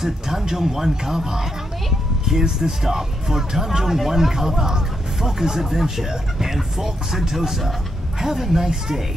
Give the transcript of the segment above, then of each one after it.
to Tanjong One Car Park. Here's the stop for Tanjong One Car Park, Focus Adventure, and FOC Sentosa. Have a nice day.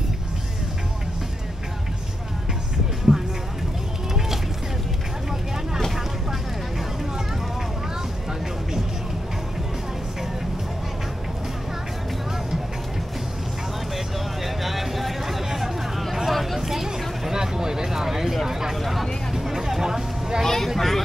Well,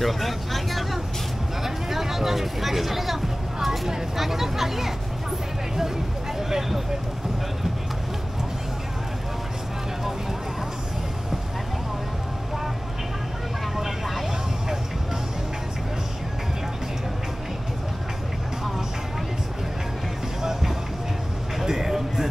go. Oh,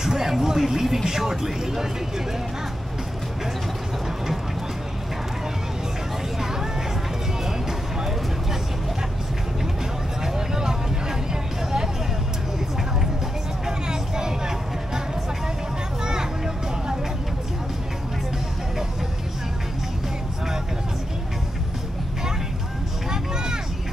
tram will be leaving shortly.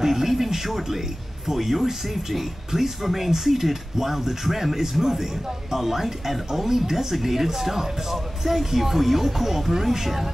Be leaving shortly. For your safety, please remain seated while the tram is moving. Alight at only designated stops. Thank you for your cooperation.